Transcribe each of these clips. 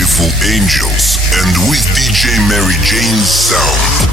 beautiful angels and with DJ Mary Jane's sound.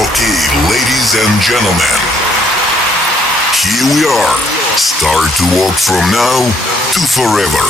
Okay, ladies and gentlemen, here we are. Start to walk from now to forever.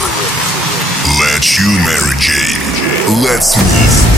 Let you, Mary Jane. Let's move.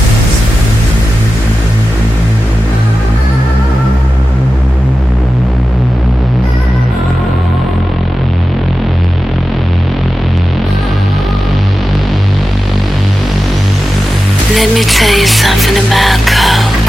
Let me tell you something about Coke.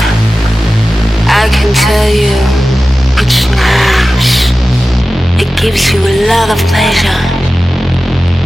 I can tell you it's nice. It gives you a lot of pleasure.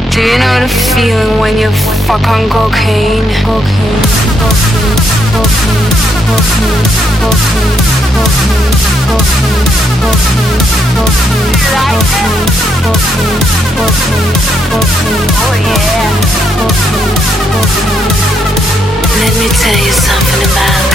Do you know the feeling when you fuck on cocaine? Cocaine, cocaine, cocaine, cocaine, cocaine, cocaine, cocaine, cocaine, cocaine, cocaine, cocaine, cocaine, cocaine, oh yeah, cocaine, cocaine. Let me tell you something about.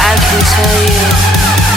I can tell you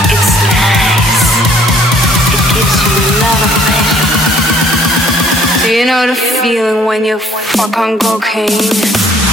it's nice. It gives you. Do you know the feeling when you fuck on cocaine?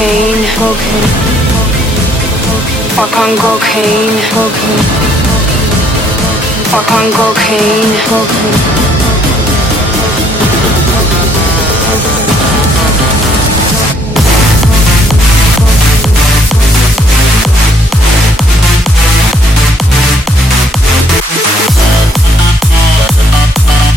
Cocaine. Cocaine. Fuck on cocaine. Cocaine. Fuck on cocaine. Cocaine.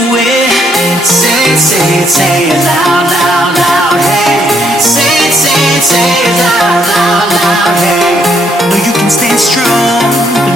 Say, say, say it loud, loud, loud, hey. Say, say, say it loud, loud, loud, hey. You can stand strong.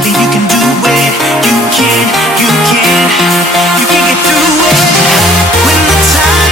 Believe you can do it. You can, you can, you can get through it. When the time.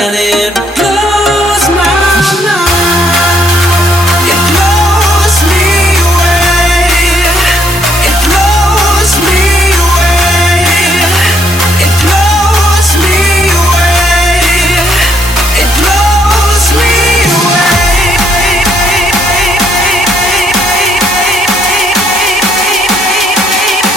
planet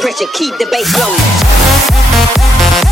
pressure, keep the bass going.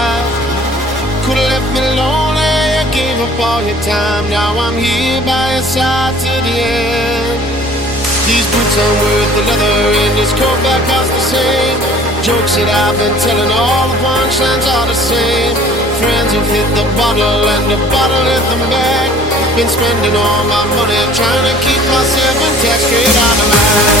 actions are the same. Friends who hit the bottle and the bottle hit the bag. Been spending all my money trying to keep myself intact. Straight out of line.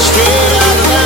Straight out of line.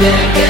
Again.